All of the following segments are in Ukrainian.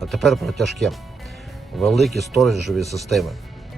А тепер про тяжке. Великі сториджові системи.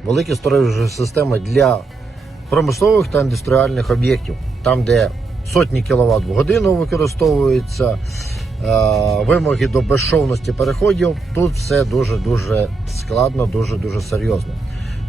Великі сториджові системи для промислових та індустріальних об'єктів, там, де сотні кВт в годину використовуються, е, вимоги до безшовності переходів. Тут все дуже-дуже складно, дуже-дуже серйозно.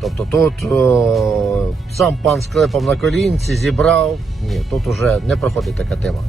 Тобто тут о, сам пан з клепом на колінці зібрав. Ні, тут уже не проходить така тема.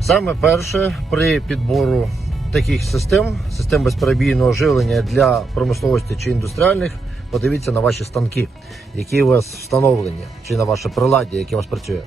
Саме перше при підбору таких систем, систем безперебійного живлення для промисловості чи індустріальних, подивіться на ваші станки, які у вас встановлені, чи на ваше приладдя, яке у вас працює.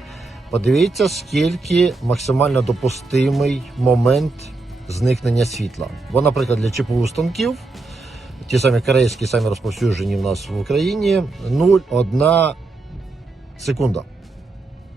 Подивіться, скільки максимально допустимий момент зникнення світла. Бо, наприклад, для ЧПУ станків, ті самі корейські, самі розповсюджені в нас в Україні, 0,1 секунда.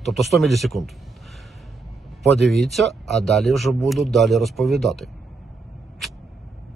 Тобто 100 мілісекунд. Подивіться, а далі вже буду далі розповідати.